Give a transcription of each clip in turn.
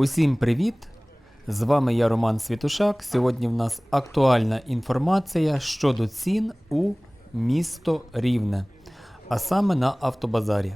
Усім привіт! З вами я Роман Світушак. Сьогодні в нас актуальна інформація щодо цін у місто Рівне, а саме на автобазарі.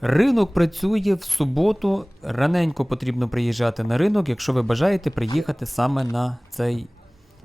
Ринок працює в суботу. Раненько потрібно приїжджати на ринок, якщо ви бажаєте приїхати саме на цей,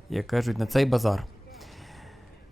як кажуть, на цей базар.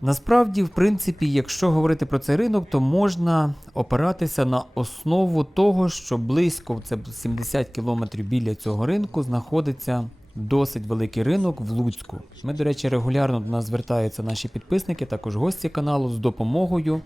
Насправді, в принципі, якщо говорити про цей ринок, то можна опиратися на основу того, що близько це 70 кілометрів біля цього ринку знаходиться досить великий ринок в Луцьку. Ми, до речі, регулярно до нас звертаються наші підписники, також гості каналу з допомогою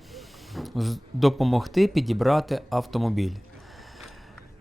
допомогти підібрати автомобіль.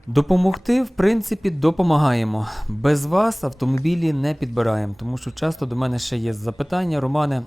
Допомогти, в принципі, допомагаємо. Без вас автомобілі не підбираємо, тому що часто до мене ще є запитання, Романе,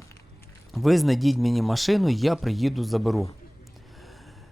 ви знайдіть мені машину, я приїду заберу.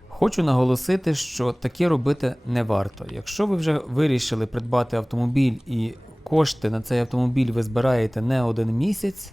Хочу наголосити, що таке робити не варто. Якщо ви вже вирішили придбати автомобіль і кошти на цей автомобіль ви збираєте не один місяць,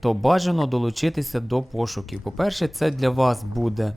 то бажано долучитися до пошуків. По-перше, це для вас буде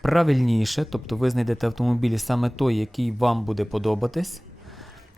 правильніше, тобто ви знайдете автомобіль саме той, який вам буде подобатись.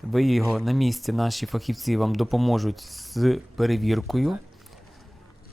Ви його на місці, наші фахівці вам допоможуть з перевіркою.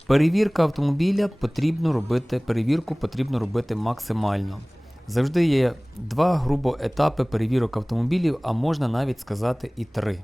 Перевірка автомобіля потрібно робити, перевірку потрібно робити максимально. Завжди є два грубо етапи перевірок автомобілів, а можна навіть сказати і три.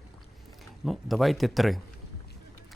Ну, давайте три.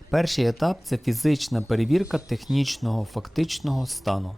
Перший етап це фізична перевірка технічного фактичного стану.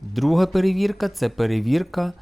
Друга перевірка це перевірка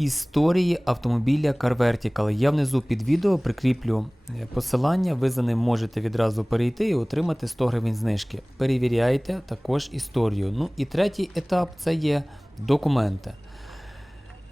історії автомобіля Car Vertical. Я внизу під відео прикріплю е, посилання, ви за ним можете відразу перейти і отримати 100 гривень знижки. Перевіряйте також історію. Ну і третій етап це є документи.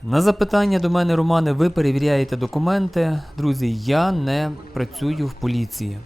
На запитання до мене, Романе, ви перевіряєте документи. Друзі, я не працюю в поліції.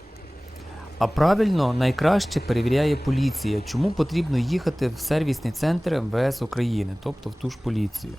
А правильно, найкраще перевіряє поліція. Чому потрібно їхати в сервісний центр МВС України, тобто в ту ж поліцію?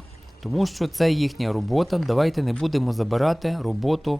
Тому що це їхня робота. Давайте не будемо забирати роботу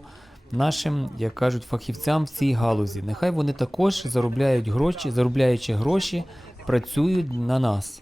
нашим, як кажуть, фахівцям в цій галузі. Нехай вони також заробляють гроші, заробляючи гроші, працюють на нас.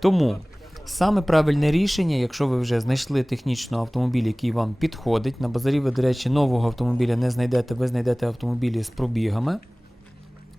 Тому саме правильне рішення, якщо ви вже знайшли технічний автомобіль, який вам підходить. На базарі ви, до речі, нового автомобіля не знайдете, ви знайдете автомобілі з пробігами.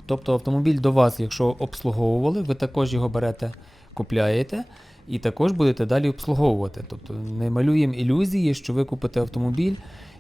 Тобто автомобіль до вас, якщо обслуговували, ви також його берете, купляєте і також будете далі обслуговувати. Тобто не малюємо ілюзії, що ви купите автомобіль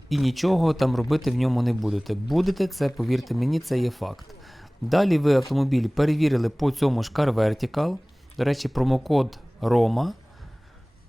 і нічого там робити в ньому не будете. Будете це, повірте мені, це є факт. Далі ви автомобіль перевірили по цьому ж Car Vertical. До речі, промокод ROMA.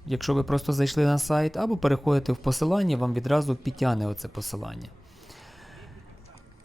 Якщо ви просто зайшли на сайт, або переходите в посилання, вам відразу підтягне оце посилання.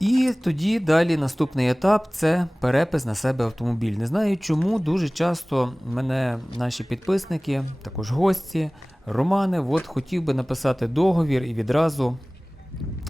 І тоді далі наступний етап це перепис на себе автомобіль. Не знаю чому, дуже часто мене наші підписники, також гості, Романи, от хотів би написати договір і відразу,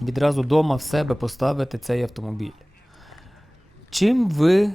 відразу дома в себе поставити цей автомобіль. Чим ви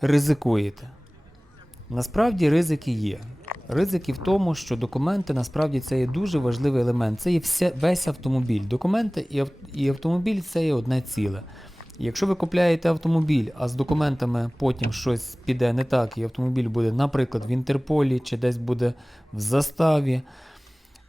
ризикуєте? Насправді ризики є. Ризики в тому, що документи насправді це є дуже важливий елемент. Це є все, весь автомобіль. Документи і, і автомобіль це є одне ціле. Якщо ви купляєте автомобіль, а з документами потім щось піде не так, і автомобіль буде, наприклад, в Інтерполі чи десь буде в заставі,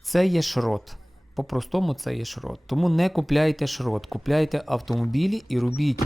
це є шрот. По-простому це є шрот. Тому не купляйте шрот, купляйте автомобілі і робіть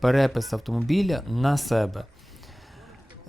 перепис автомобіля на себе.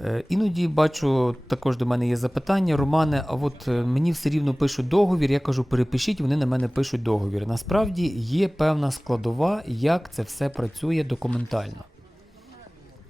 Е, Іноді бачу, також до мене є запитання, Романе, а от е, мені все рівно пишуть договір, я кажу, перепишіть, вони на мене пишуть договір. Насправді є певна складова, як це все працює документально.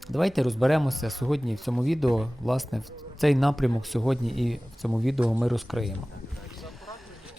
Давайте розберемося сьогодні в цьому відео, власне, в цей напрямок сьогодні і в цьому відео ми розкриємо.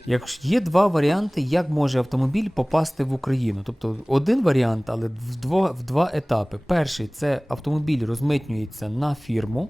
Якщо є два варіанти, як може автомобіль попасти в Україну. Тобто один варіант, але в два, в два етапи. Перший це автомобіль розмитнюється на фірму,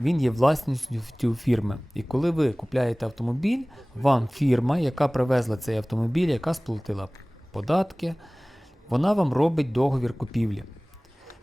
він є власністю фірми. І коли ви купляєте автомобіль, вам фірма, яка привезла цей автомобіль, яка сплатила податки, вона вам робить договір купівлі.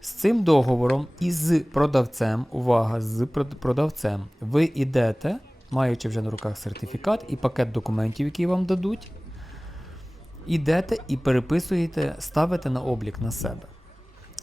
З цим договором і з продавцем, увага, з продавцем, ви йдете, маючи вже на руках сертифікат і пакет документів, які вам дадуть, ідете і переписуєте, ставите на облік на себе.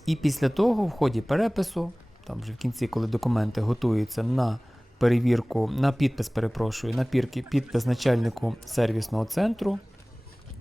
І після того, в ході перепису, там вже в кінці, коли документи готуються на перевірку, на підпис, перепрошую, на пірки, підпис начальнику сервісного центру,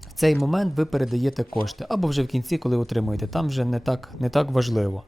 в цей момент ви передаєте кошти, або вже в кінці, коли отримуєте. Там вже не так, не так важливо.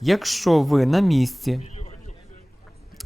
Якщо ви на місці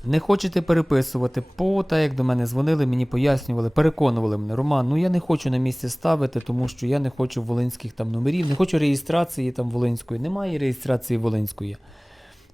не хочете переписувати, по так як до мене дзвонили, мені пояснювали, переконували мене, Роман, ну я не хочу на місці ставити, тому що я не хочу волинських там номерів, не хочу реєстрації там волинської. Немає реєстрації волинської.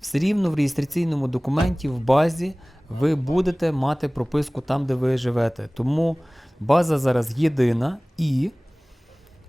Все рівно в реєстраційному документі в базі ви будете мати прописку там, де ви живете. Тому база зараз єдина і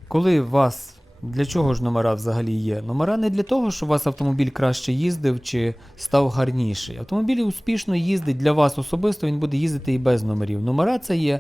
коли вас для чого ж номера взагалі є? Номера не для того, щоб у вас автомобіль краще їздив чи став гарніший. Автомобіль успішно їздить для вас особисто, він буде їздити і без номерів. Номера це є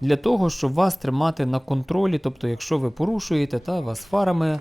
для того, щоб вас тримати на контролі. Тобто, якщо ви порушуєте, та вас фарами.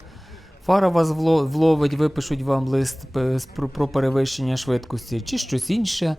Фара вас вловить, випишуть вам лист про перевищення швидкості, чи щось інше.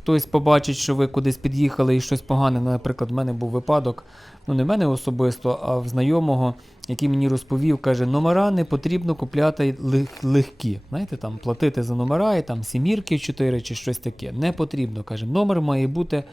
Хтось побачить, що ви кудись під'їхали і щось погане. Наприклад, в мене був випадок, ну не в мене особисто, а в знайомого, який мені розповів, каже, номера не потрібно купляти лег- легкі. Знаєте, там платити за номера і там сімірки 4 чи щось таке. Не потрібно. Каже, номер має бути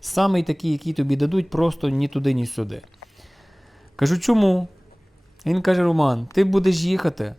самий такий, який тобі дадуть, просто ні туди, ні сюди. Кажу, чому? Він каже: Роман, ти будеш їхати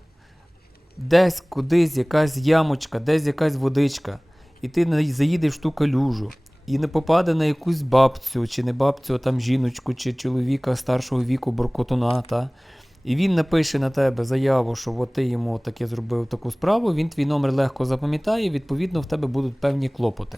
десь кудись якась ямочка, десь якась водичка, і ти заїдеш в ту калюжу, і не попаде на якусь бабцю, чи не бабцю, а там жіночку, чи чоловіка старшого віку боркотуна, та? І він напише на тебе заяву, що от ти йому таке зробив таку справу, він твій номер легко запам'ятає, відповідно, в тебе будуть певні клопоти.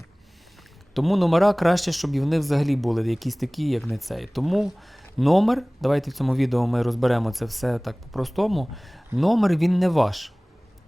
Тому номера краще, щоб і вони взагалі були якісь такі, як не цей. Тому номер, давайте в цьому відео ми розберемо це все так по-простому. Номер він не ваш.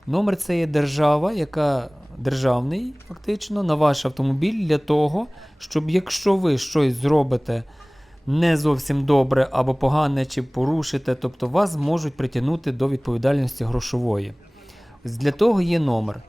Номер це є держава, яка державний, фактично, на ваш автомобіль для того, щоб якщо ви щось зробите не зовсім добре або погане, чи порушите, тобто вас можуть притягнути до відповідальності грошової. Ось Для того є номер.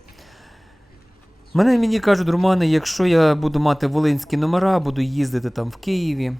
Мене мені кажуть, Романе, якщо я буду мати волинські номера, буду їздити там в Києві,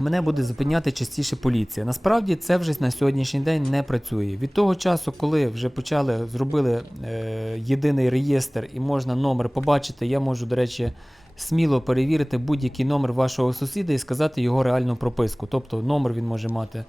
мене буде зупиняти частіше поліція. Насправді це вже на сьогоднішній день не працює. Від того часу, коли вже почали зробили е, єдиний реєстр і можна номер побачити, я можу, до речі, сміло перевірити будь-який номер вашого сусіда і сказати його реальну прописку. Тобто номер він може мати,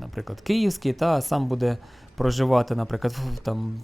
наприклад, київський, та сам буде проживати, наприклад, в- там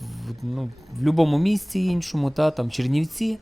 в, ну, в будь-якому місці іншому, та, там Чернівці,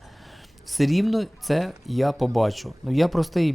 все рівно це я побачу. Ну, я простий,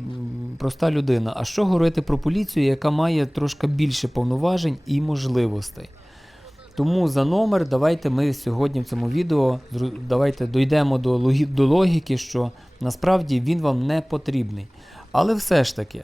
проста людина. А що говорити про поліцію, яка має трошки більше повноважень і можливостей? Тому за номер давайте ми сьогодні в цьому відео давайте дійдемо до, логі, до логіки, що насправді він вам не потрібний. Але все ж таки,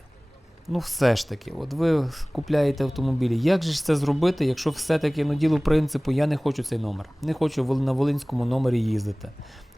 ну все ж таки, от ви купляєте автомобілі. Як же ж це зробити, якщо все-таки ну, діло принципу, я не хочу цей номер, не хочу на Волинському номері їздити.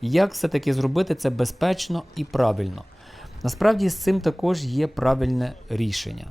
Як все-таки зробити це безпечно і правильно? Насправді з цим також є правильне рішення.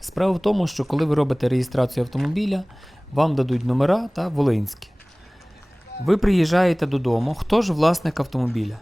Справа в тому, що коли ви робите реєстрацію автомобіля, вам дадуть номера та волинські. Ви приїжджаєте додому. Хто ж власник автомобіля?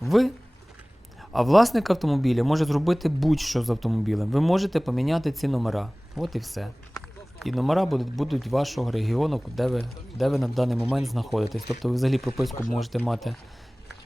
Ви. А власник автомобіля може зробити будь-що з автомобілем. Ви можете поміняти ці номера. От і все. І номера будуть, будуть вашого регіону, де ви, де ви на даний момент знаходитесь. Тобто ви взагалі прописку можете мати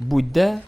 будь-де,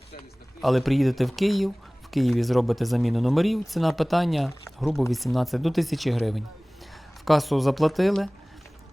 але приїдете в Київ, в Києві зробите заміну номерів, ціна питання грубо 18 до 1000 гривень. В касу заплатили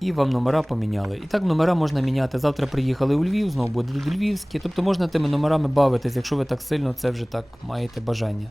і вам номера поміняли. І так номера можна міняти. Завтра приїхали у Львів, знову будуть львівські. Тобто можна тими номерами бавитись, якщо ви так сильно це вже так маєте бажання.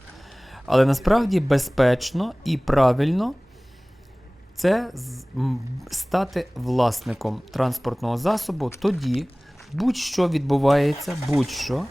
Але насправді безпечно і правильно це стати власником транспортного засобу. Тоді будь-що відбувається, будь-що,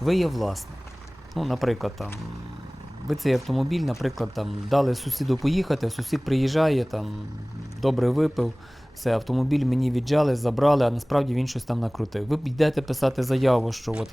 ви є власник. Ну, наприклад, там, ви цей автомобіль, наприклад, там, дали сусіду поїхати, сусід приїжджає, там, добре випив, все, автомобіль мені віджали, забрали, а насправді він щось там накрутив. Ви йдете писати заяву, що от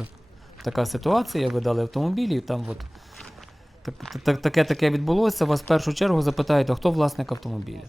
така ситуація, ви дали автомобіль, і там от так, так, таке таке відбулося, вас в першу чергу запитають, а хто власник автомобіля?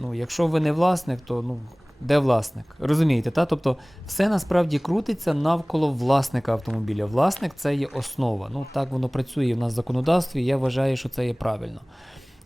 Ну, якщо ви не власник, то ну, де власник? Розумієте, та? Тобто все насправді крутиться навколо власника автомобіля. Власник це є основа. Ну, так воно працює в нас в законодавстві, і я вважаю, що це є правильно.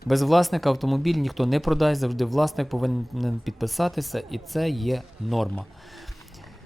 Без власника автомобіль ніхто не продасть, завжди власник повинен підписатися, і це є норма.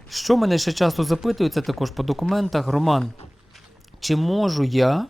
Що мене ще часто запитують, це також по документах. Роман, чи можу я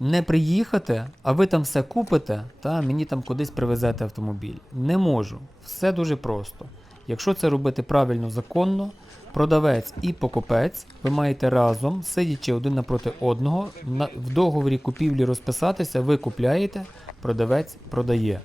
не приїхати, а ви там все купите, та мені там кудись привезете автомобіль. Не можу. Все дуже просто. Якщо це робити правильно, законно, продавець і покупець, ви маєте разом, сидячи один напроти одного, в договорі купівлі розписатися, ви купляєте, продавець продає.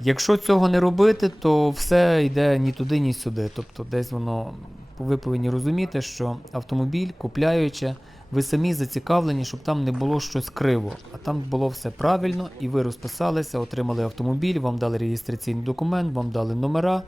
Якщо цього не робити, то все йде ні туди, ні сюди. Тобто десь воно ви повинні розуміти, що автомобіль, купляючи, ви самі зацікавлені, щоб там не було щось криво, а там було все правильно, і ви розписалися, отримали автомобіль, вам дали реєстраційний документ, вам дали номера,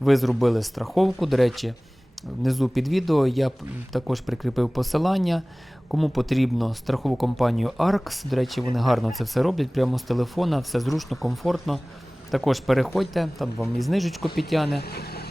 ви зробили страховку. До речі, внизу під відео я також прикріпив посилання. Кому потрібно страхову компанію ARX, до речі, вони гарно це все роблять прямо з телефона, все зручно, комфортно. Також переходьте, там вам і знижечку підтягне.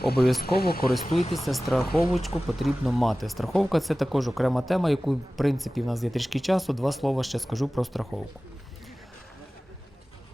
Обов'язково користуйтеся, страховочку потрібно мати. Страховка це також окрема тема, яку, в принципі, в нас є трішки часу. Два слова ще скажу про страховку.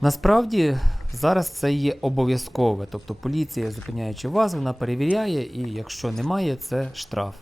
Насправді зараз це є обов'язкове. Тобто поліція, зупиняючи вас, вона перевіряє, і якщо немає, це штраф.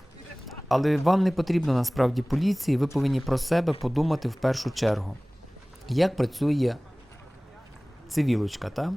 Але вам не потрібно насправді поліції, ви повинні про себе подумати в першу чергу. Як працює цивілочка, так?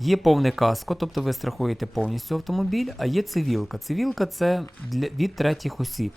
Є повне каско, тобто ви страхуєте повністю автомобіль, а є цивілка. Цивілка це для, від третіх осіб.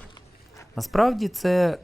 Насправді це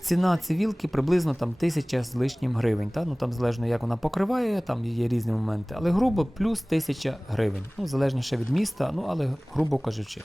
ціна цивілки приблизно там тисяча з лишнім гривень. Та? Ну, там залежно як вона покриває, там є різні моменти. Але грубо плюс тисяча гривень. Ну, залежніше від міста, ну але грубо кажучи.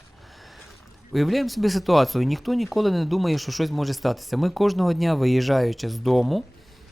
Уявляємо собі ситуацію, ніхто ніколи не думає, що щось може статися. Ми кожного дня, виїжджаючи з дому,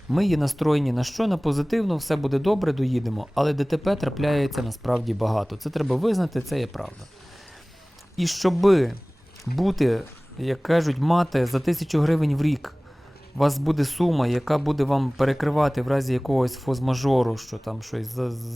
ми є настроєні на що? На позитивно, все буде добре, доїдемо. Але ДТП трапляється насправді багато. Це треба визнати, це є правда. І щоби бути, як кажуть, мати за тисячу гривень в рік, у вас буде сума, яка буде вам перекривати в разі якогось фозмажору, що там щось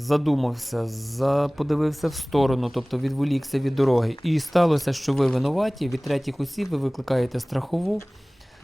задумався, за- подивився в сторону, тобто відволікся від дороги. І сталося, що ви винуваті, від третіх осіб ви викликаєте страхову,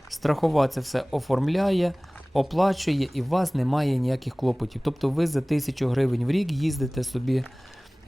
страхова це все оформляє, оплачує, і у вас немає ніяких клопотів. Тобто ви за тисячу гривень в рік їздите собі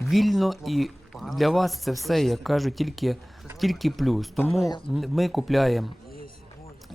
вільно, і для вас це все, як кажуть, тільки, тільки плюс. Тому ми купляємо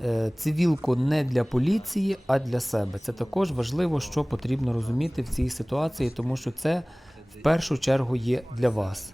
е, цивілку не для поліції, а для себе. Це також важливо, що потрібно розуміти в цій ситуації, тому що це в першу чергу є для вас.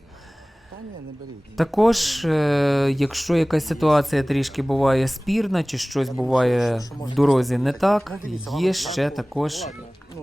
Також, е, якщо якась ситуація трішки буває спірна, чи щось буває в дорозі не так, є ще також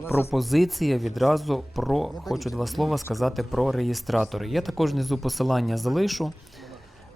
пропозиція відразу про хочу два слова сказати про реєстратори. Я також внизу посилання залишу.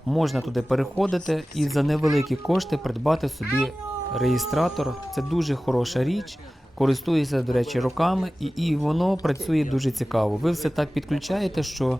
Можна туди переходити і за невеликі кошти придбати собі реєстратор. Це дуже хороша річ. Користуюся, до речі, роками, і, і воно працює дуже цікаво. Ви все так підключаєте, що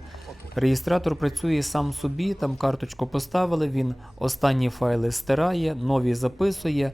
реєстратор працює сам собі, там карточку поставили, він останні файли стирає, нові записує,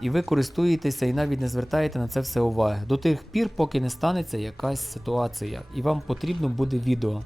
і ви користуєтеся і навіть не звертаєте на це все уваги. До тих пір, поки не станеться якась ситуація, і вам потрібно буде відео.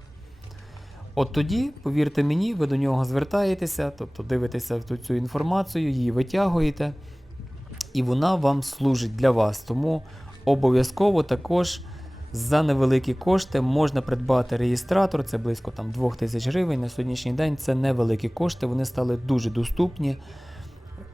От тоді, повірте мені, ви до нього звертаєтеся, тобто дивитеся в цю інформацію, її витягуєте, і вона вам служить для вас. Тому обов'язково також за невеликі кошти можна придбати реєстратор, це близько там 2000 гривень. На сьогоднішній день це невеликі кошти, вони стали дуже доступні.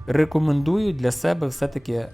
Рекомендую для себе все-таки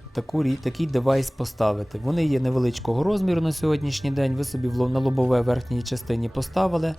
такий девайс поставити. Вони є невеличкого розміру на сьогоднішній день. Ви собі на лобове верхній частині поставили,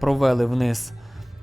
провели вниз,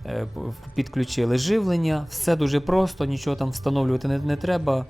е, підключили живлення. Все дуже просто, нічого там встановлювати не, не треба.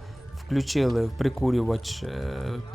Включили прикурювач е,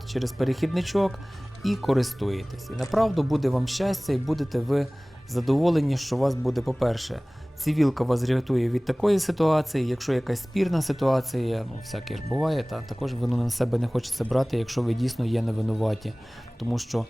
через перехідничок і користуєтесь. І направду буде вам щастя, і будете ви задоволені, що у вас буде, по-перше, цивілка вас рятує від такої ситуації. Якщо якась спірна ситуація, ну всяке ж буває, та також вину на себе не хочеться брати, якщо ви дійсно є невинуваті. Тому що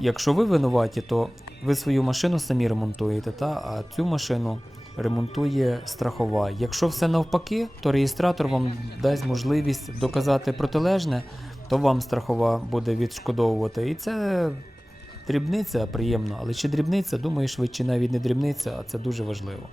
якщо ви винуваті, то ви свою машину самі ремонтуєте, та, а цю машину ремонтує страхова. Якщо все навпаки, то реєстратор вам дасть можливість доказати протилежне, то вам страхова буде відшкодовувати. І це дрібниця приємно, але чи дрібниця, думаю, швидше навіть не дрібниця, а це дуже важливо.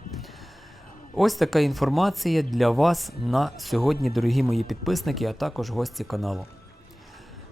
Ось така інформація для вас на сьогодні, дорогі мої підписники, а також гості каналу.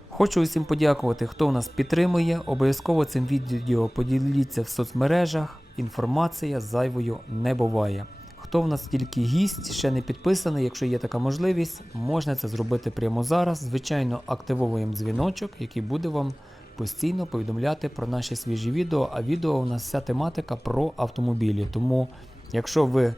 Хочу усім подякувати, хто нас підтримує. Обов'язково цим відео поділіться в соцмережах. Інформація зайвою не буває. Хто в нас тільки гість, ще не підписаний, якщо є така можливість, можна це зробити прямо зараз. Звичайно, активовуємо дзвіночок, який буде вам постійно повідомляти про наші свіжі відео. А відео у нас вся тематика про автомобілі. Тому, якщо ви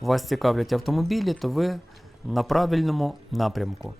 вас цікавлять автомобілі, то ви на правильному напрямку.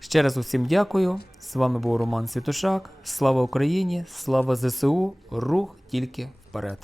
Ще раз усім дякую. З вами був Роман Світушак. Слава Україні! Слава ЗСУ! Рух тільки вперед!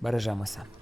Бережемося!